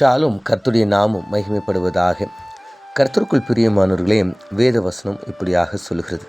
ஷாலும் கர்த்துடைய நாமும் மகிமைப்படுவதாக. கர்த்தருக்குள் பிரியமானவர்களே வேத வசனம் இப்படியாக சொல்கிறது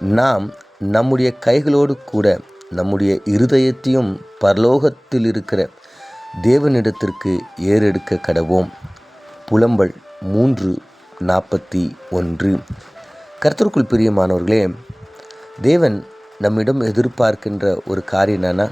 நாம் நம்முடைய கைகளோடு கூட நம்முடைய இருதயத்தையும் பரலோகத்தில் இருக்கிற தேவனிடத்திற்கு ஏறெடுக்க கடவோம். புலம்பல் மூன்று நாற்பத்தி ஒன்று. கர்த்தருக்குள் பிரியமானவர்களே தேவன் நம்மிடம் எதிர்பார்க்கின்ற ஒரு காரியம் என்னென்னா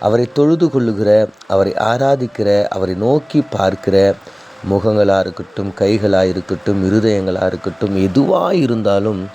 அவரை தொழுது கொள்ளுகிற அவரை ஆராதிக்கிற அவரை நோக்கி பார்க்கிற முகங்களாக இருக்கட்டும் கைகளாக இருக்கட்டும் இருதயங்களாக இருக்கட்டும் எதுவாக இருந்தாலும்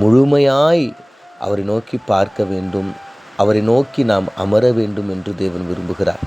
முழுமையாய் அவரை நோக்கி பார்க்க வேண்டும் அவரை நோக்கி நாம் அமர வேண்டும் என்று தேவன் விரும்புகிறார்.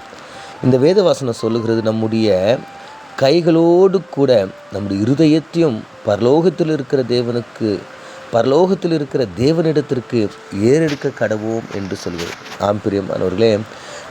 இந்த வேதவாசனம் சொல்லுகிறது நம்முடைய கைகளோடு கூட நம்முடைய இருதயத்தையும் பரலோகத்தில் இருக்கிற தேவனுக்கு பரலோகத்தில் இருக்கிற தேவனிடத்திற்கு ஏறெடுக்க கடவோம் என்று சொல்கிறது ஆம் பிரியமானவர்களே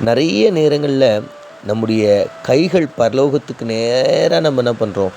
நிறைய நேரங்களில் நம்முடைய கைகள் பரலோகத்துக்கு நேராக நம்ம என்ன பண்ணுறோம்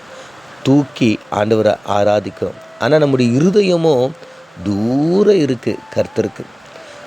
தூக்கி ஆண்டவரை ஆராதிக்கிறோம். ஆனால் நம்முடைய இருதயமும் தூரம் இருக்குது கர்த்தருக்கு.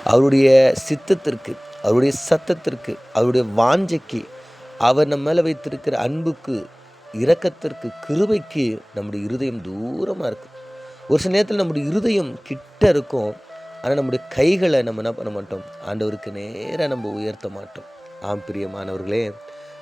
அவருடைய சித்தத்திற்கு அவருடைய சத்தத்திற்கு அவருடைய வாஞ்சைக்கு அவர் நம்ம மேலே வைத்திருக்கிற அன்புக்கு இரக்கத்திற்கு கிருபைக்கு நம்முடைய இருதயம் தூரமாக இருக்குது ஒரு சில நேரத்தில் நம்முடைய இருதயம் கிட்ட இருக்கும். ஆனால் நம்முடைய கைகளை நம்ம என்ன பண்ண மாட்டோம்? ஆண்டவருக்கு நேராக நம்ம உயர்த்த மாட்டோம். ஆம் பிரியமானவர்களே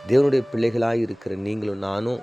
தேவனுடைய பிள்ளைகளாக இருக்கிற நீங்களும் நானும்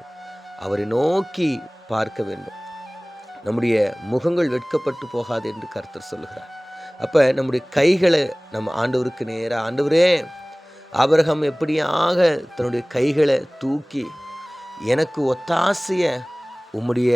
அவரை நோக்கி பார்க்க வேண்டும். நம்முடைய முகங்கள் வெட்கப்பட்டு போகாது என்று கர்த்தர் சொல்லுகிறார். அப்போ நம்முடைய கைகளை நம்ம ஆண்டவருக்கு நேராக ஆண்டவரே ஆபரகம் எப்படியாக தன்னுடைய கைகளை தூக்கி எனக்கு ஒத்தாசையை உம்முடைய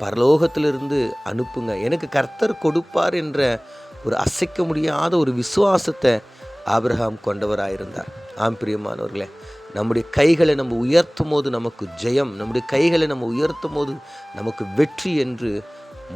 பரலோகத்திலிருந்து அனுப்புங்க. எனக்கு கர்த்தர் கொடுப்பார் என்ற ஒரு அசைக்க முடியாத ஒரு விசுவாசத்தை ஆபிரகாம் கொண்டவராயிருந்தார். ஆம் பிரியமானவர்களே நம்முடைய கைகளை நம்ம உயர்த்தும் போது நமக்கு ஜெயம் நம்முடைய கைகளை நம்ம உயர்த்தும் போது நமக்கு வெற்றி என்று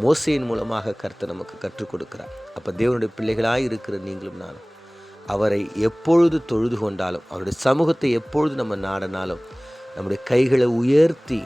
மோசையின் மூலமாக கர்த்தர் நமக்கு கற்றுக் கொடுக்கிறார். அப்போ தேவனுடைய பிள்ளைகளாக இருக்கிற நீங்களும் நானும் அவரை எப்பொழுது தொழுது கொண்டாலும் அவருடைய சமூகத்தை எப்பொழுது நம்ம நாடினாலும் நம்முடைய கைகளை உயர்த்தி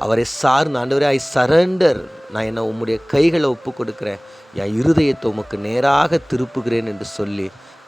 அவரை சார்ந்து ஆண்டவரே ஐ சரண்டர் நான் என்ன உம்முடைய கைகளை ஒப்பு கொடுக்குறேன் என் இருதயத்தை உமக்கு நேராக திருப்புகிறேன் என்று சொல்லி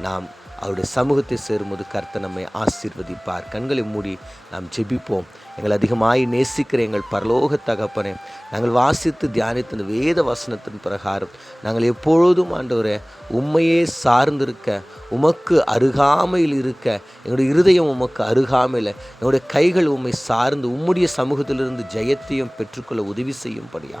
நாம் அவருடைய சமூகத்தை சேரும்போது கர்த்த நம்மை ஆசீர்வதிப்பார். கண்களை மூடி நாம் ஜெபிப்போம். எங்கள் அதிகமாய் நேசிக்கிற எங்கள் பரலோக தகப்பனே நாங்கள் வாசித்து தியானித்த வேத வசனத்தின் பிரகாரம் நாங்கள் எப்பொழுதும் ஆண்டவரே உண்மையே சார்ந்திருக்க உமக்கு அருகாமையில் இருக்க எங்களுடைய இருதயம் உமக்கு அருகாமையில் எங்களுடைய கைகள் உம்மை சார்ந்து உம்முடைய சமூகத்திலிருந்து ஜெயத்தையும் பெற்றுக்கொள்ள உதவி செய்யும்படியா.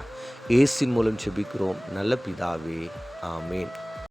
இயேசின் மூலம் ஜெபிக்கிறோம். நல்ல பிதாவே ஆமேன்.